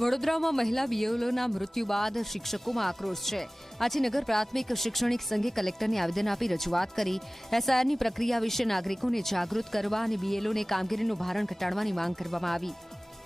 વડોદરામાં મહિલા બીએલઓના મૃત્યુ બાદ શિક્ષકોમાં આક્રોશ છે. આજે નગર પ્રાથમિક શૈક્ષણિક સંઘે કલેક્ટરને આવેદન આપી રજૂઆત કરી. એસઆઈઆરની પ્રક્રિયા વિશે નાગરિકોને જાગૃત કરવા અને બીએલઓને કામગીરીનું ભારણ ઘટાડવાની માંગ કરવામાં આવી.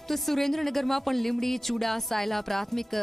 તો સુરેન્દ્રનગરમાં પણ લીમડી, ચૂડા, સાયલા પ્રાથમિક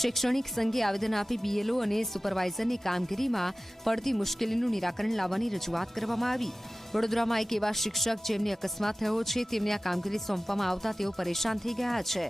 શૈક્ષણિક સંઘે આવેદન આપી બીએલઓ અને સુપરવાઇઝરની કામગીરીમાં પડતી મુશ્કેલીનું નિરાકરણ લાવવાની રજૂઆત કરવામાં આવી. વડોદરામાં એક એવા શિક્ષક જેમને અકસ્માત થયો છે, તેમને આ કામગીરી સોંપવામાં આવતા તેઓ પરેશાન થઈ ગયા છે.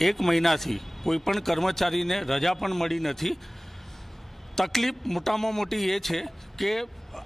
એક મહિનાથી કોઈ પણ કર્મચારીને રજા પણ મળી નથી. તકલીફ મોટામાં મોટી એ છે કે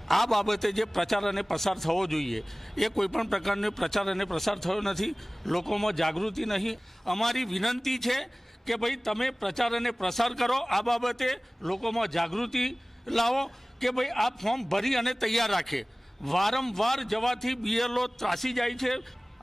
આ બાબતે જે પ્રચાર અને પ્રસાર થવો જોઈએ, એ કોઈપણ પ્રકારનો પ્રચાર અને પ્રસાર થયો નથી. લોકોમાં જાગૃતિ નહીં. અમારી વિનંતી છે કે ભાઈ તમે પ્રચાર અને પ્રસાર કરો. આ બાબતે લોકોમાં જાગૃતિ લાવો કે ભાઈ આ ફોર્મ ભરી અને તૈયાર રાખે. વારંવાર જવાથી બીએલઓ ત્રાસી જાય છે.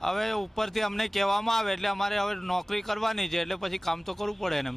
હવે ઉપરથી અમને કહેવામાં આવે એટલે અમારે હવે નોકરી કરવાની છે એટલે પછી કામ તો કરવું પડે ને.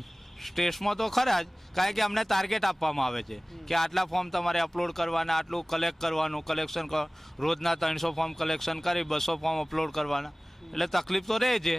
સ્ટ્રેસમાં તો ખરા જ કારણ કે અમને ટાર્ગેટ આપવામાં આવે છે કે આટલા ફોર્મ તમારે અપલોડ કરવાના આટલું કલેક્ટ કરવાનું કલેક્શન રોજના ત્રણસો ફોર્મ કલેક્શન કરી બસો ફોર્મ અપલોડ કરવાના. એટલે તકલીફ તો રહે છે.